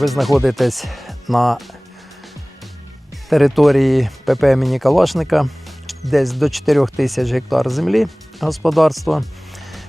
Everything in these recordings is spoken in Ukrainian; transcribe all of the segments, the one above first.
Ви знаходитесь на території ПП імені Калашника, десь до 4 тисяч гектар землі господарство.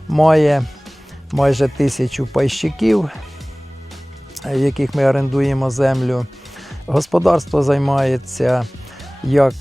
Має майже тисячу пайщиків, яких ми орендуємо землю. Господарство займається як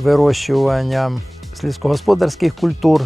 вирощуванням сільськогосподарських культур,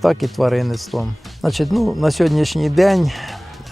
так і тваринництвом. Значить, ну, на сьогоднішній день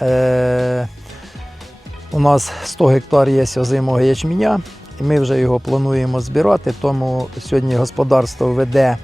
е, у нас 100 гектар є озимого ячменя, і ми вже його плануємо збирати, тому сьогодні господарство веде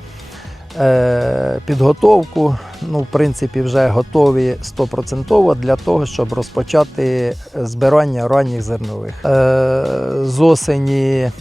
е, підготовку. Ну, в принципі, вже готові 100% для того, щоб розпочати збирання ранніх зернових. Е, з осені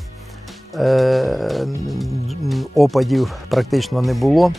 е, опадів практично не було.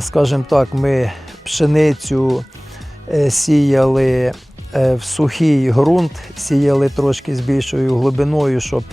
Скажімо так, ми пшеницю сіяли в сухий ґрунт, сіяли трошки з більшою глибиною, щоб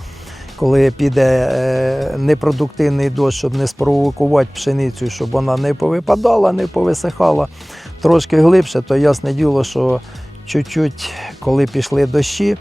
коли піде е, непродуктивний дощ, щоб не спровокувати пшеницю, щоб вона не повипадала, не повисихала трошки глибше, то ясне діло, що чуть-чуть, коли пішли дощі,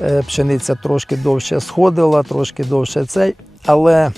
е, пшениця трошки довше сходила, трошки довше цей, але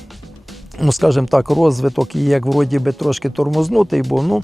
ну, скажімо так, розвиток її як вроді би трошки тормознутий був. Ну,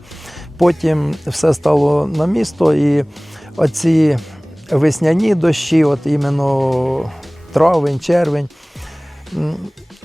потім все стало на місто, і оці весняні дощі, от іменно травень, червень,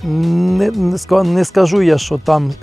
не, скажу я, що там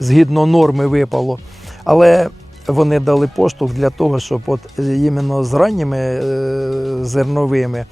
згідно норми випало, але вони дали поштовх для того, щоб от іменно з ранніми е, зерновими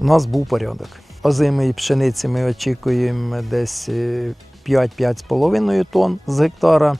у нас був порядок. Озимої пшениці ми очікуємо десь е, 5-5,5 тонн з гектара.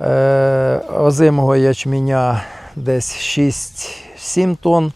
Е, озимого ячменя десь 6-7 тонн.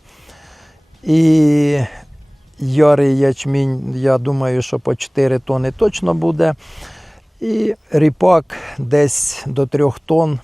І ярий ячмінь, я думаю, що по 4 тонни точно буде. І ріпак десь до 3 тонн.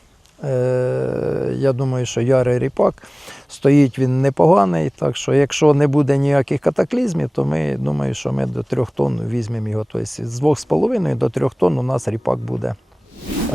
Е, Я думаю, що ярий ріпак стоїть він непоганий. Так що, якщо не буде ніяких катаклізмів, то ми думаю, що ми до 3 тонн візьмемо його. Тобто з 2,5 до 3 тонн у нас ріпак буде.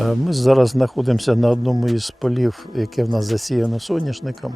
Е, Ми зараз знаходимося на одному із полів, яке в нас засіяно соняшником.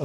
Е,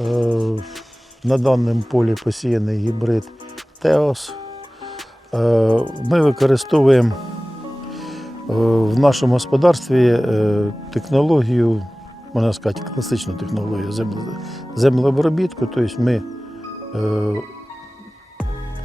На даному полі посіяний гібрид Теос. Е, Ми використовуємо в нашому господарстві технологію, можна сказати, класичну технологію землеобробітку. Тобто ми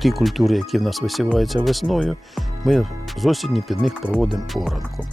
ті культури, які в нас висіваються весною, ми з осені під них проводимо оранку.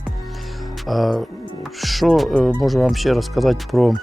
Що е, можу вам ще розказати про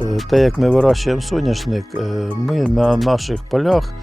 е, те, як ми вирощуємо соняшник? Е, Ми на наших полях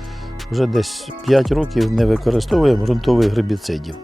вже десь 5 років не використовуємо ґрунтових гербіцидів.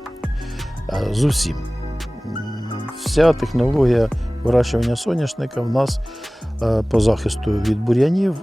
З усім. Вся технологія вирощування соняшника в нас по захисту від бур'янів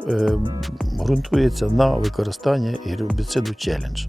ґрунтується на використанні гербіциду челендж.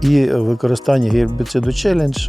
І використання гербіциду челендж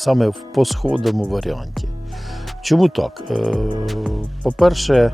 саме в посходовому варіанті. Чому так? Е, По-перше,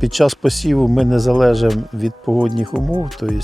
під час посіву ми не залежимо від погодних умов, тобто е,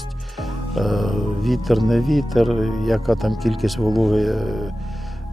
вітер, не вітер, яка там кількість вологи. е,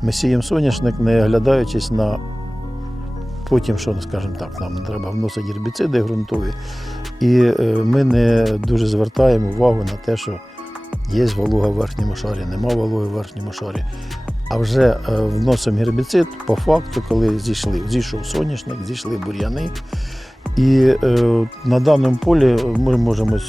Ми сіємо соняшник, не оглядаючись на потім, що скажімо так, нам треба вносити гербіциди ґрунтові. І ми не дуже звертаємо увагу на те, що є волога в верхньому шарі, нема вологи в верхньому шарі. А вже е, вносимо гербіцид по факту, коли зійшли, зійшов соняшник, зійшли бур'яни. І е, на даному полі ми можемо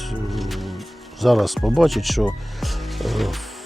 зараз побачити, що е,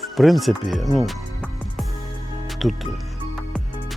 в принципі, ну, тут, е,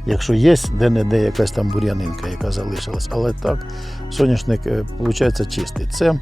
якщо є де-не-де якась там бур'янинка, яка залишилась, але так, соняшник виходить чистий. Це,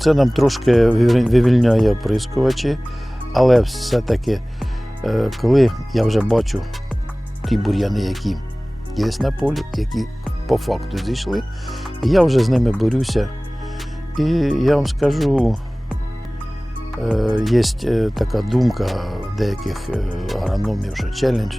це нам трошки вивільняє оприскувачі, але все-таки Е, коли я вже бачу ті бур'яни, які є на полі, які по факту зійшли, і я вже з ними борюся. І я вам скажу, є така думка деяких е, агрономів, що челендж,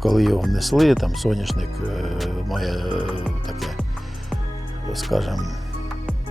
коли його внесли, там соняшник е, має е, таке, скажімо,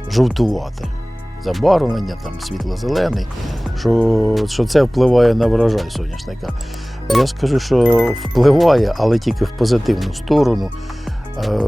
жовтувате забарвлення, там світло-зелений, що, що це впливає на врожай соняшника. Я скажу, що впливає, але тільки в позитивну сторону. Е,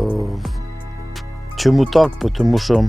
Чому так? Тому що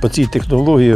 по, цій технології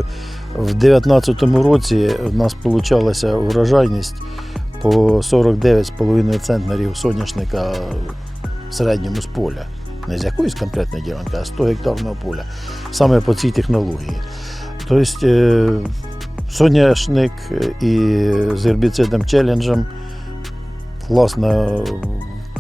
в 2019 році в нас получалася врожайність по 49,5 центнерів соняшника в середньому з поля. Не з якоїсь конкретної ділянки, а 100 гектарного поля. Саме по цій технології. Тобто е, соняшник і з гербіцидом челенджем класно,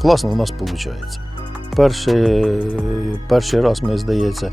класно у нас виходить. Перший, перший раз ми, здається,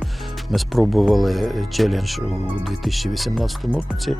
ми спробували челендж у 2018 році.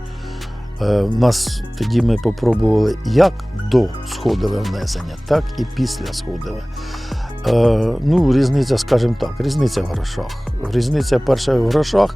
Е, нас тоді ми попробували як до сходове внесення, так і після сходове. Е, Ну, різниця, скажімо так, різниця в грошах. Різниця перша в грошах,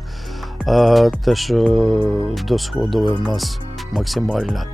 а те, що до сходове в нас максимальна,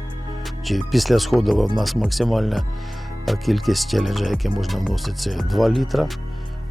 чи після сходове в нас максимальна е, кількість челенджа, яке можна вносити, це 2 літра,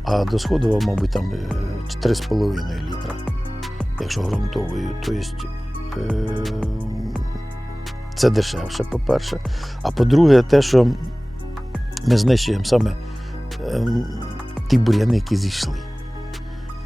а до сходового, мабуть, там е, 3,5 літра, якщо ґрунтовою. Тобто е, це дешевше, по-перше. А по-друге, те, що ми знищуємо саме ті бур'яни, які зійшли.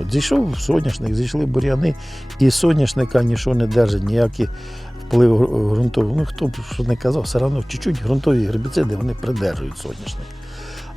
От зійшов соняшник, зійшли бур'яни, і соняшника нічого не держить, ніякі впливи гру- ґрунтові. Ну, хто б що не казав, все одно чуть-чуть ґрунтові гербіциди вони придержують соняшник.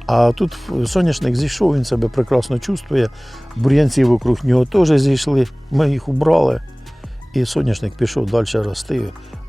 А тут соняшник зійшов, він себе прекрасно чувствує, бур'янці вокруг нього теж зійшли, ми їх убрали, і соняшник пішов далі рости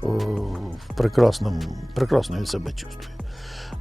в прекрасному, прекрасно він себе чувствує.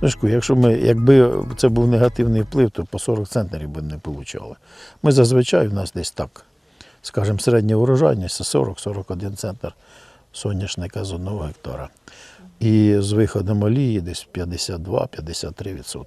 Ну, якщо ми, якби це був негативний вплив, то по 40 центнерів би не получали. Ми зазвичай у нас десь так, скажімо, середня урожайність це 40-41 центр соняшника з одного гектара. І з виходом олії десь 52-53%.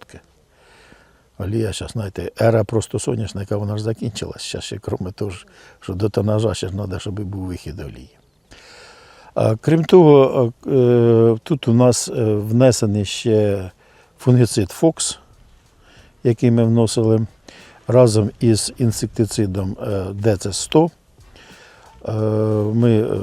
Олія, зараз, знаєте, ера просто соняшника вона ж закінчилась. Зараз ще, крім того, що до тонажа ще ж треба, щоб був вихід олії. Крім того, е, тут у нас е, внесений ще фунгіцид Фокс, який ми вносили разом із інсектицидом е, ДЦ-100. Е, Ми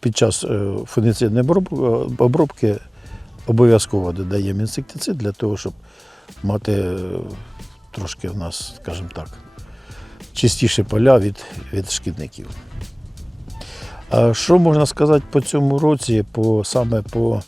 під час фунгіцидної обробки обов'язково додаємо інсектицид для того, щоб мати трошки в нас, скажімо так, чистіші поля від, від шкідників. Що можна сказати по цьому році, по, саме по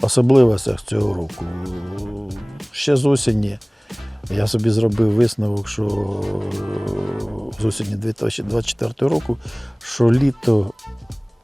особливостях цього року? Ще з осені я собі зробив висновок, що з осені 2024 року, що літо,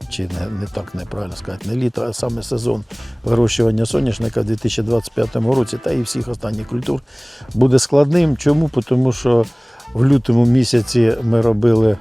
чи не, не так неправильно сказати, не літо, а саме сезон вирощування соняшника в 2025 році та і всіх останніх культур буде складним. Чому? Тому що в лютому місяці ми робили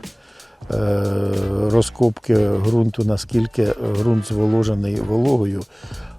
розкопки ґрунту, наскільки ґрунт зволожений вологою.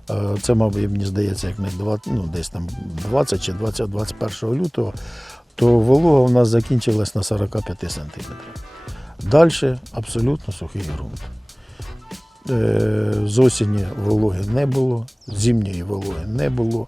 Е, Це, мабуть, мені здається, як не 20, ну, десь там 20 чи 20, 21 лютого, то волога у нас закінчилась на 45 сантиметрів. Далі абсолютно сухий ґрунт. Е, З осені вологи не було, зимньої вологи не було.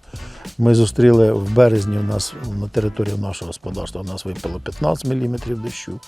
Ми зустріли в березні у нас на території нашого господарства у нас випало 15 мм дощу,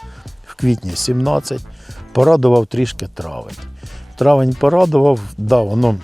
в квітні 17, порадував трішки травень. Травень порадував, да, воно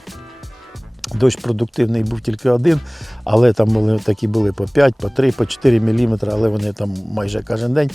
дощ продуктивний був тільки один, але там були такі були по 5, по 3, по 4 мм, але вони там майже кожен день.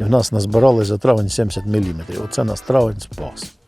І в нас назбирали за травень 70 мм. Оце нас травень спас.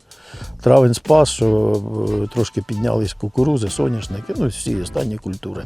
Травень спас, що е, трошки піднялись кукурузи, соняшники, ну всі останні культури.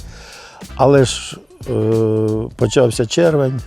Але ж е, почався червень,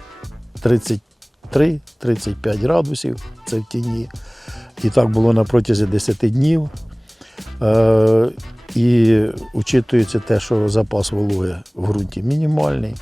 33-35 градусів, це в тіні. І так було на протязі 10 днів. Е, і учитується те, що запас вологи в ґрунті мінімальний.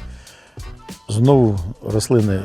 Знову рослини, е,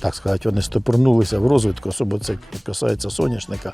так сказати, вони стопорнулися в розвитку, особливо це касається соняшника.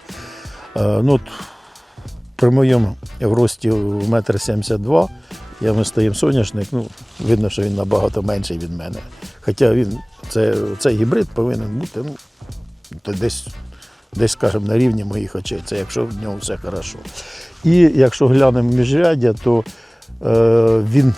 Е, Ну, от при моєму рості в метр 72 я ми стоїм соняшник, ну, видно, що він набагато менший від мене. Хоча він, це, цей гібрид повинен бути ну, то десь, десь, скажімо, на рівні моїх очей. Це якщо в нього все хорошо. І якщо глянемо міжряддя, то е, він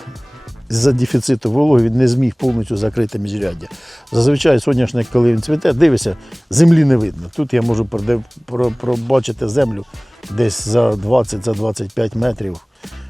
з-за дефіциту вологи він не зміг повністю закрити міжряддя. Зазвичай соняшник, коли він цвіте, дивися, землі не видно. Тут я можу пробачити землю десь за 20-25 метрів,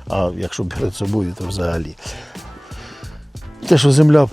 а якщо перед собою, то взагалі. Те, що земля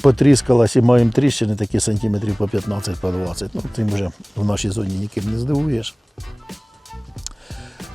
потріскалась і маємо тріщини такі сантиметрів по 15 по 20. Ну, тим вже в нашій зоні ніким не здивуєш.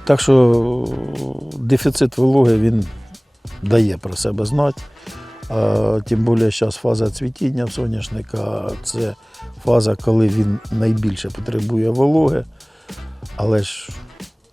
Так що дефіцит вологи він дає про себе знати. Тим більше зараз фаза цвітіння соняшника це фаза, коли він найбільше потребує вологи, але ж,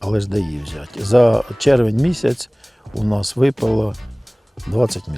але ж дає взяти. За червень місяць у нас випало 20 мм.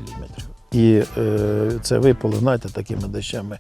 І е, це випало, знаєте, такими дощами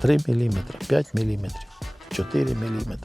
3 мм, 5 мм, 4 мм.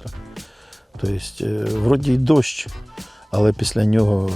Тобто, е, вроді й дощ, але після нього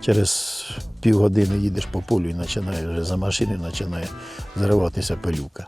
через півгодини їдеш по полю і починає вже за машиною починає зариватися пилюка.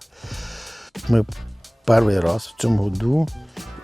Ми перший раз в цьому году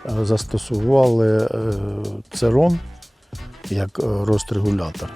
е, застосували е, церон як е, рострегулятор.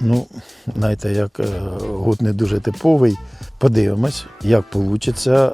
Ну, знаєте, як год не дуже типовий. Подивимось, як вийде,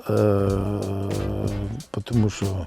тому що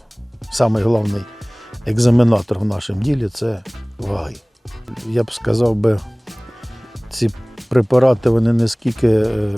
найголовніший екзаменатор в нашому ділі це ваги. Я б сказав би, ці препарати вони не скільки е,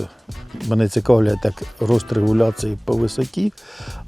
мене цікавлять як рост регуляції по висоті,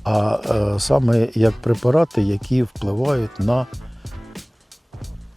а е, саме як препарати, які впливають на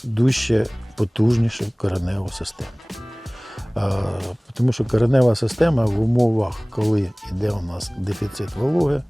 дужче потужнішу кореневу систему. Е, Тому що коренева система в умовах, коли йде у нас дефіцит вологи,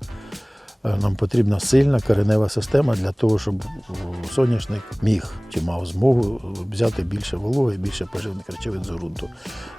нам потрібна сильна коренева система для того, щоб е, соняшник міг чи мав змогу взяти більше вологи, більше поживних речовин з ґрунту.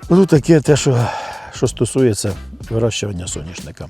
Ну, таке те, що, що стосується вирощування соняшника.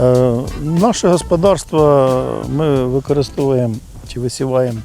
Е, Наше господарство ми використовуємо чи висіваємо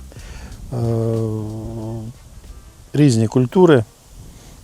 е, різні культури.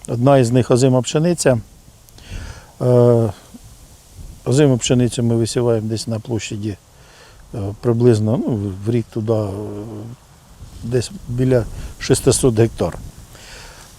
Одна із них озима пшениця. Озиму пшеницю ми висіваємо десь на площаді е, приблизно ну, в рік туди е, десь біля 600 гектар.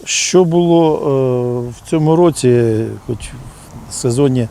Що було е, в цьому році, хоч в сезоні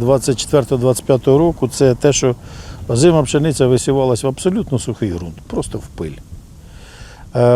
24-25 року, це те, що озима пшениця висівалась в абсолютно сухий ґрунт, просто в пиль.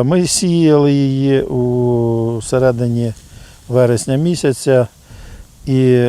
Ми сіяли її у середині вересня місяця і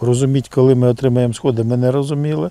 розуміти, коли ми отримаємо сходи, ми не розуміли,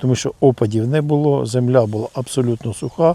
тому що опадів не було, земля була абсолютно суха.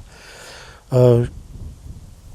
Е,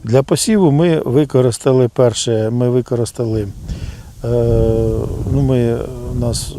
Для посіву ми використали перше, ми використали, е, ну ми, у нас е,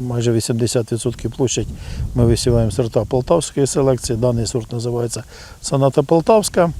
майже 80% площадь ми висіваємо сорта полтавської селекції. Даний сорт називається Соната Полтавська.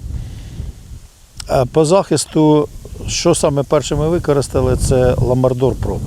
По захисту, що саме перше ми використали, це Ламардор Про.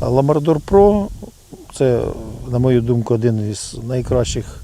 Ламардор Про це, на мою думку, один із найкращих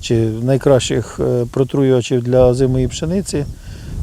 чи найкращих е, протруювачів для озимої пшениці.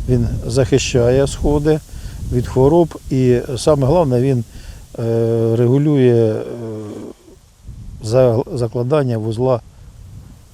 Він захищає сходи від хвороб і саме головне, він е, регулює е, закладання вузла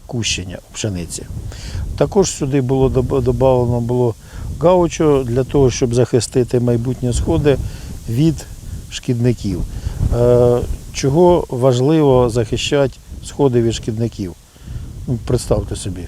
кущення у пшениці. Також сюди було додано було гаучо для того, щоб захистити майбутні сходи від шкідників. Е, Чого важливо захищати сходи від шкідників? Ну, представте собі,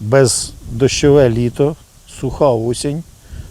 бездощове літо, суха осінь,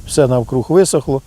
все навкруг висохло,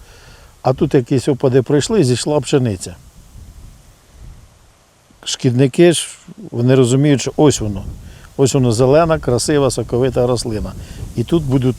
а тут якісь опади прийшли зійшла пшениця. Шкідники ж вони розуміють, що ось воно. Ось воно зелена, красива, соковита рослина. І тут будуть,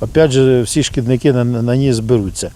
опять же, всі шкідники на, на ній зберуться.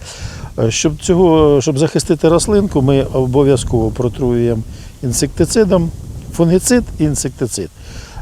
Е, Щоб, цього, щоб захистити рослинку, ми обов'язково протруюємо інсектицидом, фунгіцид і інсектицид.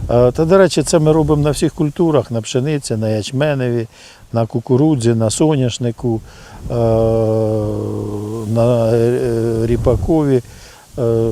Е, Та, до речі, це ми робимо на всіх культурах, на пшениці, на ячменеві, на кукурудзі, на соняшнику, е, на ріпакові,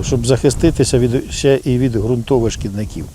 щоб захиститися від, ще і від ґрунтових шкідників.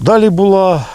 Далі була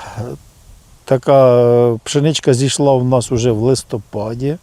така пшеничка зійшла у нас вже в листопаді.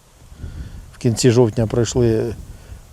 В кінці жовтня пройшли,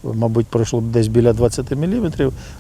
мабуть, пройшло десь біля 20 мм.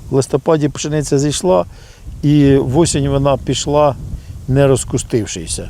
В листопаді пшениця зійшла, і в осінь вона пішла, не розкустившися.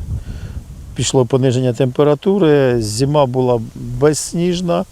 Пішло пониження температури, зима була безсніжна,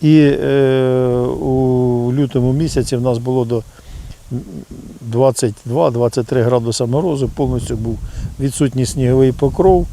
і е, у лютому місяці в нас було до 22-23 градуса морозу, повністю був відсутній сніговий покров.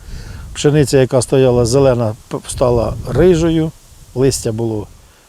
Пшениця, яка стояла зелена, стала рижою, листя було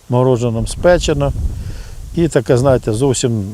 мороженом спечено. І таке, знаєте, зовсім,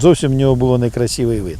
зовсім в нього було некрасивий вид.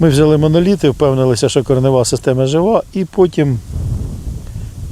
Ми взяли моноліти, впевнилися, що коренева система жива, і потім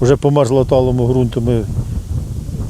вже по мерзлоталому ґрунту ми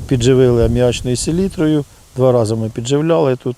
підживили аміачною селітрою, два рази ми підживляли тут.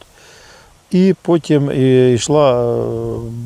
І потім йшла е,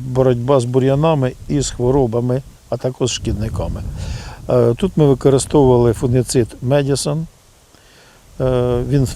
боротьба з бур'янами і з хворобами, а також з шкідниками. Е, Тут ми використовували фунгицид Медісон. Е, Він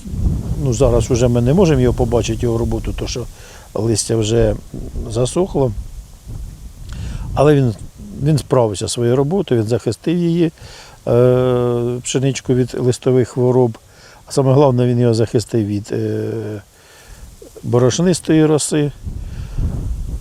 ну, зараз вже ми не можемо його побачити, його роботу, тому що листя вже засохло. Але він, він справився своєю роботою, він захистив її, е, пшеничку від листових хвороб. А саме головне, він його захистив від борошнистої роси.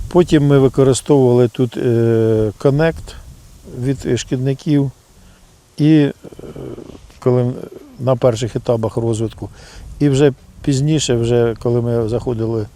Потім ми використовували тут коннект від шкідників. І е, коли на перших етапах розвитку, і вже пізніше, вже коли ми заходили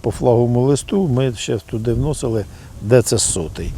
по флаговому листу, ми ще туди вносили ДЦ сотий,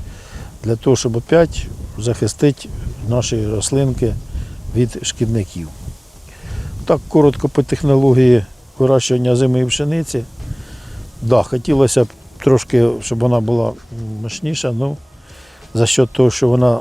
для того, щоб опять захистити наші рослинки від шкідників. Так коротко по технології вирощування зимої пшениці. Да, хотілося б трошки, щоб вона була мощніша, ну за що того, що вона,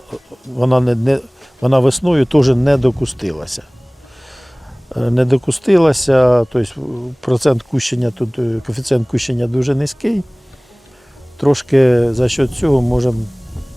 вона, не, не, вона весною теж не докустилася. Е, Не докустилася, тобто процент кущення тут, е, коефіцієнт кущення дуже низький. Трошки за що цього можемо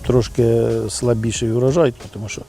трошки слабіший урожай, тому що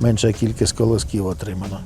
менша кількість колосків отримана.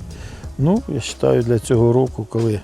Ну, я вважаю, для цього року, коли,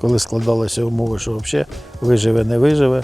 коли складалися умови, що взагалі виживе, не виживе.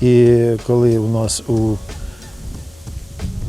І коли у нас у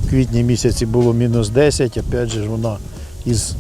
квітні місяці було мінус 10, опять же вона із,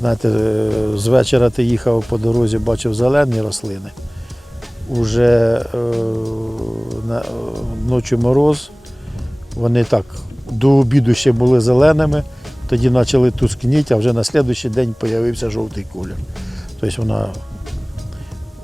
знаєте, е, з вечора ти їхав по дорозі, бачив зелені рослини. Уже е, е, ночі мороз, вони так до обіду ще були зеленими, тоді почали тускніти, а вже на наступний день з'явився жовтий колір. Тобто вона,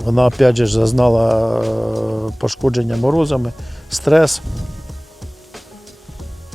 вона опять же зазнала е, пошкодження морозами, стрес.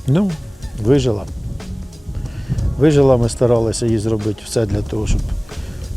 Ну, вижила. Вижила, ми старалися їй зробити все для того, щоб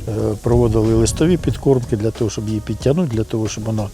е, проводили листові підкормки, для того, щоб її підтягнути, для того, щоб вона.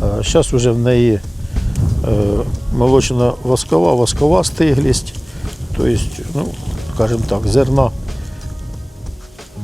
Зараз вже в неї е, молочно-воскова, воскова стиглість. Тобто, ну, скажімо так, зерна.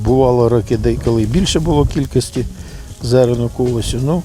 Бувало роки, коли більше було кількості зерен у колосі. Ну,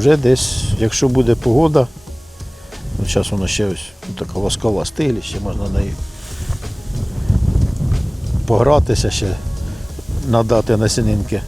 вже десь, якщо буде погода, ну, зараз воно ще ось ну, така воскова стиглість, ще можна нею погратися, ще надати насінинки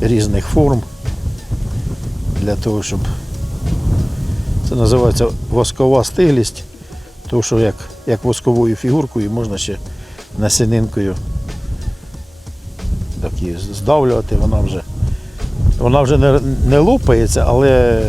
різних форм для того, щоб це називається воскова стиглість, тому що як, як восковою фігуркою можна ще насінинкою здавлювати, вона вже вона вже не, не лопається, але,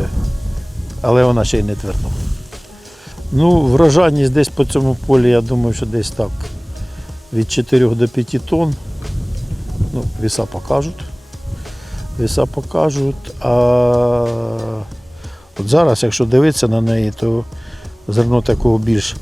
але вона ще й не тверда. Ну, врожайність десь по цьому полі, я думаю, що десь так від 4 до 5 тонн. Ну, віса покажуть. Віса покажуть. А от зараз, якщо дивитися на неї, то зерно такого більш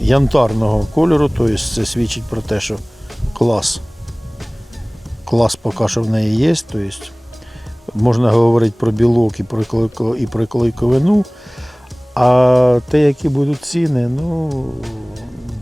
янтарного кольору, тобто це свідчить про те, що клас. Клас поки що в неї є. Тобто можна говорити про білок і про, клейко- і про клейковину. А те, які будуть ціни, ну,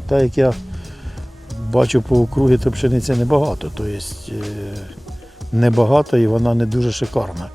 так як я бачу по округі, то пшениці небагато. Тобто небагато і вона не дуже шикарна.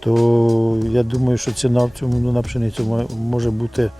То я думаю, що ціна в цьому ну, на пшеницю може бути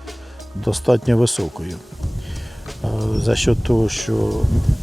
достатньо високою. Е, За що того, що,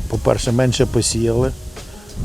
по-перше, менше посіяли.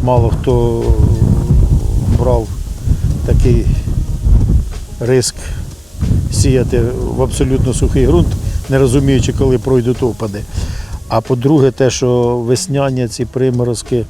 Мало хто брав такий риск сіяти в абсолютно сухий ґрунт, не розуміючи, коли пройдуть опади. А по-друге, те, що весняні ці приморозки,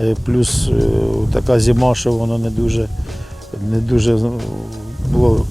е, плюс е, така зима, що вона не дуже, не дуже ну, було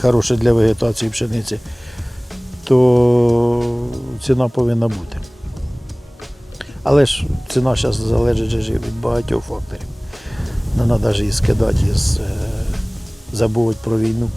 хороше для вегетації пшениці, то ціна повинна бути. Але ж ціна зараз залежить від багатьох факторів. Не треба ж її скидати, е, забувати про війну.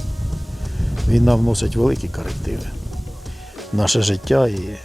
війна вносить великі корективи наше життя і,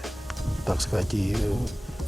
так сказати, і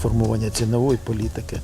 формування цінової політики.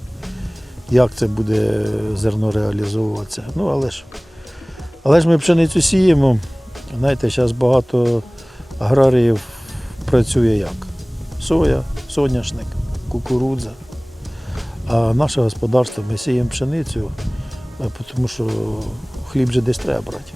Як це буде зерно реалізовуватися. Ну, але ж, але ж ми пшеницю сіємо. Знаєте, зараз багато аграріїв працює як? Соя, соняшник, кукурудза. А наше господарство ми сіємо пшеницю, тому що хліб же десь треба брати.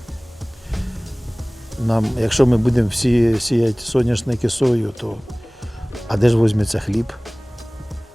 Нам, якщо ми будемо всі сіяти соняшники сою, то а де ж візьметься хліб?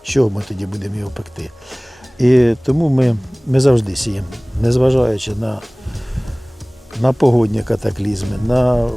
Чого ми тоді будемо його пекти? І тому ми, ми завжди сіємо, незважаючи на, на погодні катаклізми, на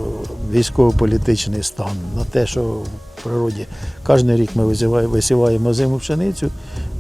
військово-політичний стан, на те, що в природі кожен рік ми висіваємо зиму пшеницю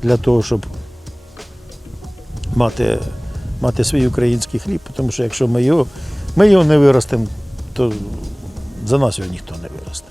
для того, щоб мати, мати свій український хліб, тому що якщо ми його, ми його не виростемо, то за нас його ніхто не виросте.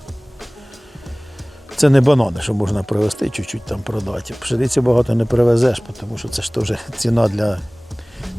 Це не банани, що можна привезти, чуть-чуть там продати. Пшениці багато не привезеш, тому що це ж теж ціна для,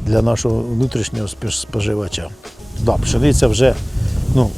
для нашого внутрішнього споживача. Да, пшениця вже, ну,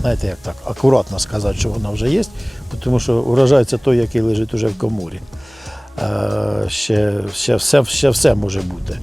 знаєте, як так, акуратно сказати, що вона вже є, тому що урожай це той, який лежить уже в коморі. Е, ще, ще, все, ще все може бути.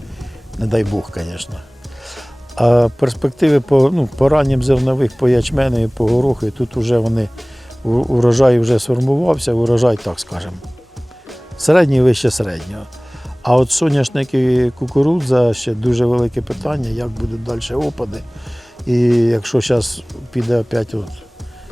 Не дай Бог, звісно. А перспективи по, ну, по раннім зернових, по ячмену і по гороху, тут вже вони урожай вже сформувався, урожай, так скажемо, середній вище середнього. А от соняшник і кукурудза ще дуже велике питання, як будуть далі опади. І якщо зараз піде опять, от,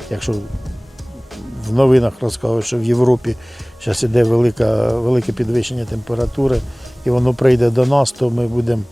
якщо в новинах розказують, що в Європі зараз іде велика, велике підвищення температури, і воно прийде до нас, то ми будемо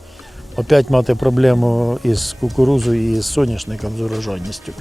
опять мати проблему із кукурузою і з соняшником, з урожайністю.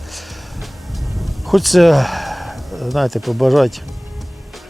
Хочеться, знаєте, побажати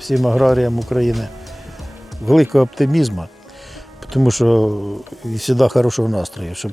всім аграріям України великого оптимізму, тому що і завжди хорошого настрою. Щоб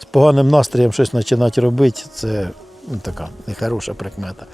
з поганим настроєм щось починати робити, це ну, така нехороша прикмета.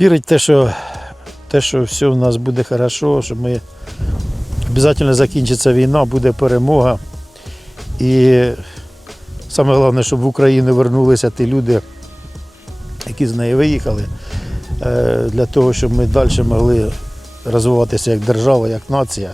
Вірить те, що, те, що все в нас буде хорошо, що ми обов'язково закінчиться війна, буде перемога. І саме головне, щоб в Україну вернулися ті люди, які з неї виїхали, е, для того, щоб ми далі могли розвиватися як держава, як нація.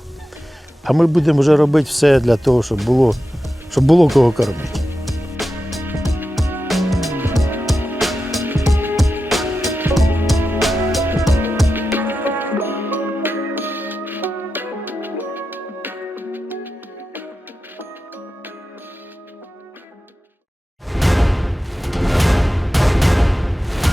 А ми будемо вже робити все для того, щоб було, щоб було кого кормити.